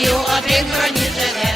тобою один раніше не